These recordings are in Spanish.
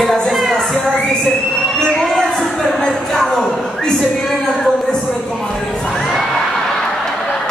que las desgraciadas dicen, me voy al supermercado y se vienen al congreso de comadreja.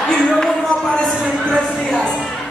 Y luego no aparecen en tres días.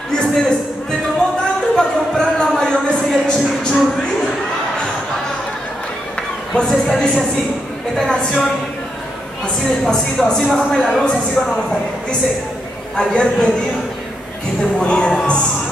Y ustedes, ¿te tomó tanto para comprar la mayonesa y el chimichurri? Pues esta dice así, esta canción, así despacito, así bájame la luz, así con la mujer. Dice, ayer pedí que te murieras.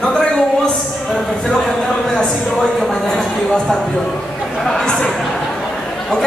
No traigo voz, pero prefiero cantar un pedacito hoy que mañana que va a estar peor. Dice, ok,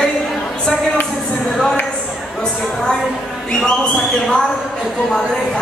saquen los encendedores, los que traen, y vamos a quemar el comadreja.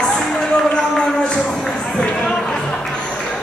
Así me logramos nuestro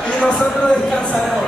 y nosotros descansaremos.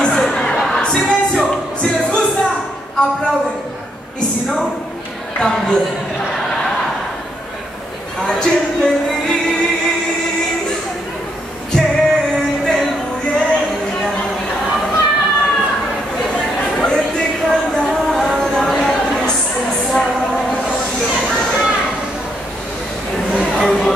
Dice, silencio, si les gusta, aplauden. Y si no, también.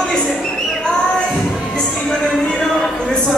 Luego dicen, ay, es que yo he venido con eso.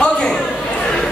Ok,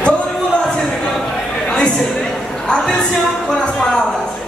todo el mundo hace Dice, atención con las palabras.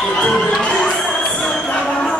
Que tu belleza se acabara,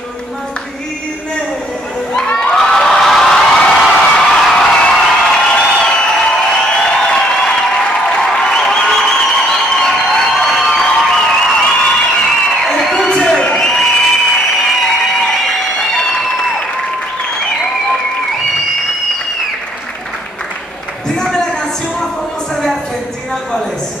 Argentina, ¿cuál es?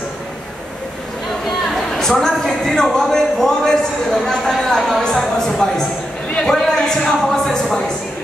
Son argentinos, voy a ver, voy a ver si de verdad están en la cabeza con su país. ¿Cuál es la canción más famosa de su país?